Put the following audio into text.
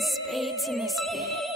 spades in this bitch.